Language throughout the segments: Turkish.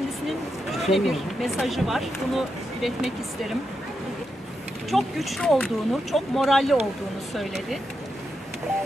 kendisinin şöyle bir mesajı var. Bunu iletmek isterim. Çok güçlü olduğunu, çok moralli olduğunu söyledi.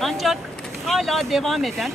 Ancak hala devam eden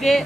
ve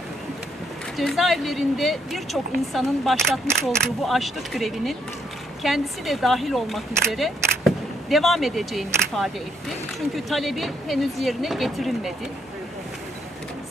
cezaevlerinde birçok insanın başlatmış olduğu bu açlık grevinin kendisi de dahil olmak üzere devam edeceğini ifade etti. Çünkü talebi henüz yerine getirilmedi.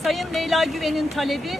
Sayın Leyla Güven'in talebi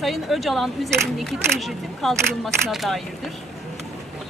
Sayın Öcalan üzerindeki tecritin kaldırılmasına dairdir.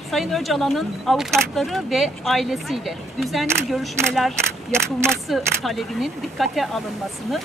Sayın Öcalan'ın avukatları ve ailesiyle düzenli görüşmeler yapılması talebinin dikkate alınmasını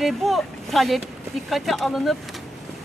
ve bu talep dikkate alınıp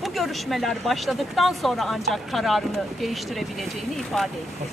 bu görüşmeler başladıktan sonra ancak kararını değiştirebileceğini ifade etti.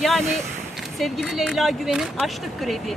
Yani sevgili Leyla Güven'in açlık grevi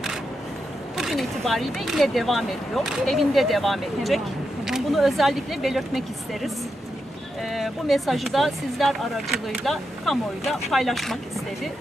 bugün itibariyle yine devam ediyor. Evinde devam edecek. Bunu özellikle belirtmek isteriz. Ee, bu mesajı da sizler aracılığıyla kamuoyuyla paylaşmak istedi.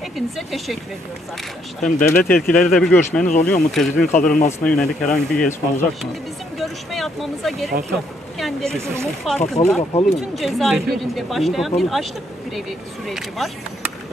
Hepinize teşekkür ediyoruz arkadaşlar. Hem devlet yetkilileri de bir görüşmeniz oluyor mu? Tecridin kaldırılmasına yönelik herhangi bir gelişme olacak mı? Şimdi bizim görüşme yapmamıza gerek Hakan. yok. Kendileri durumun farkında. Kapalı, kapalı. Bütün cezaevlerinde başlayan bir açlık grevi süreci var.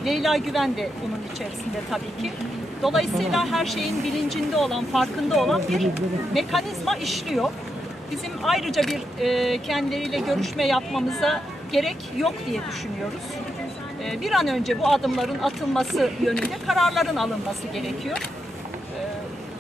Leyla Güven de bunun içerisinde tabii ki. Dolayısıyla her şeyin bilincinde olan, farkında olan bir mekanizma işliyor. Bizim ayrıca bir e, kendileriyle görüşme yapmamıza gerek yok diye düşünüyoruz. E, bir an önce bu adımların atılması yönünde kararların alınması gerekiyor. E,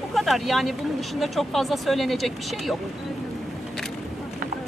bu kadar yani bunun dışında çok fazla söylenecek bir şey yok.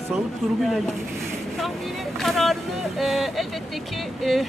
Sağlık durumuyla ilgili. Tahliye kararını e, elbette ki e,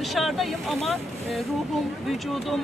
dışarıdayım ama e, ruhum, vücudum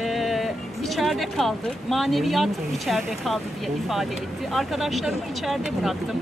e, içeride kaldı. Maneviyatım içeride kaldı diye ifade etti. Arkadaşlarımı içeride bıraktım.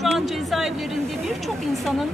Şu an cezaevlerinde birçok insanın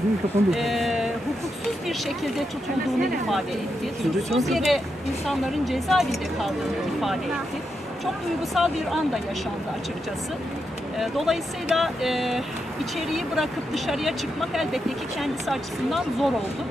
e, hukuksuz bir şekilde tutulduğunu ifade etti. Suçsuz yere insanların cezaevinde kaldığını ifade etti. Çok duygusal bir anda yaşandı açıkçası. E, Dolayısıyla e, içeriği bırakıp dışarıya çıkmak elbette ki kendisi açısından zor oldu.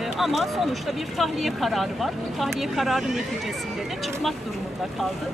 E, Ama sonuçta bir tahliye kararı var. Bu tahliye kararı neticesinde de çıkmak durumunda kaldı.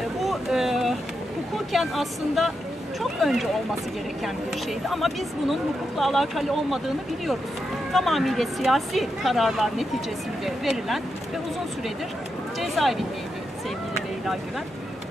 E, Bu e, hukuken aslında çok önce olması gereken bir şeydi ama biz bunun hukukla alakalı olmadığını biliyoruz. Tamamıyla siyasi kararlar neticesinde verilen ve uzun süredir cezaevindeydi sevgili Leyla Güven.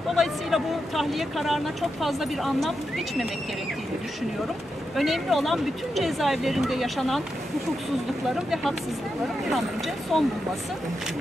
Dolayısıyla bu tahliye kararına çok fazla bir anlam biçmemek gerektiğini düşünüyorum. Önemli olan bütün cezaevlerinde yaşanan hukuksuzlukların ve haksızlıkların bir an önce son bulması.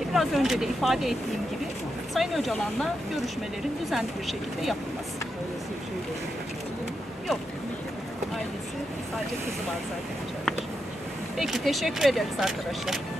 Biraz önce de ifade ettiğim gibi Sayın Öcalan'la görüşmelerin düzenli bir şekilde yapılması. Yok. Ailesi sadece kızı var zaten. Peki teşekkür ederiz arkadaşlar.